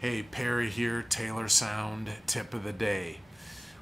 Hey, Perry here, Taylor Sound, tip of the day.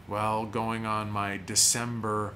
Well, going on my December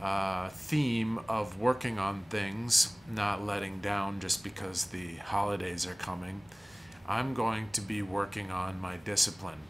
uh, theme of working on things, not letting down just because the holidays are coming, I'm going to be working on my discipline.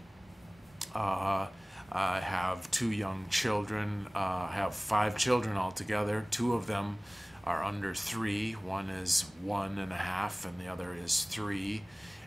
Uh, I have two young children. Uh, I have five children altogether. Two of them are under three. One is one and a half, and the other is three.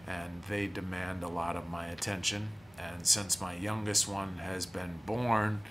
And they demand a lot of my attention. And since my youngest one has been born,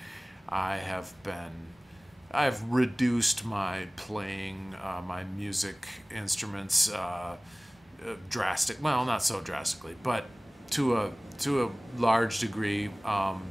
I have been I've reduced my playing uh, my music instruments uh, uh drastic. Well, not so drastically, but to a to a large degree. Um,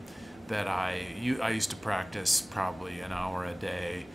that I I used to practice probably an hour a day,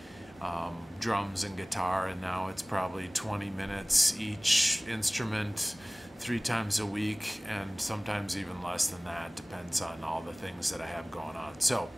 um, drums and guitar, and now it's probably 20 minutes each instrument, three times a week, and sometimes even less than that. Depends on all the things that I have going on. So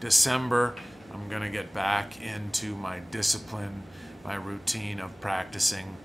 December, I'm gonna get back into my discipline, my routine of practicing,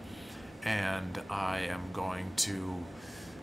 and I am going to.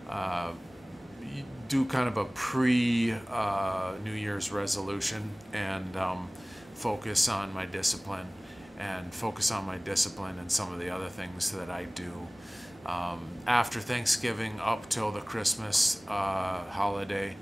Uh, do kind of a pre uh, New Year's resolution and um, focus on my discipline and focus on my discipline and some of the other things that I do. Um, after Thanksgiving up till the Christmas uh, holiday,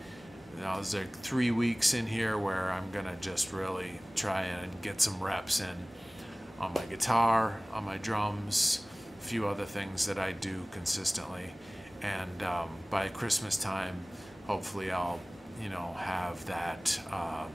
now there's like three weeks in here where I'm gonna just really try and get some reps in on my guitar, on my drums, a few other things that I do consistently and um, by Christmas time, hopefully I'll, you know, have that uh,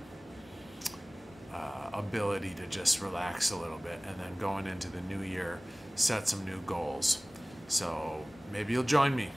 uh, ability to just relax a little bit, and then going into the new year, set some new goals. So maybe you'll join me.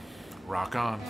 Rock on.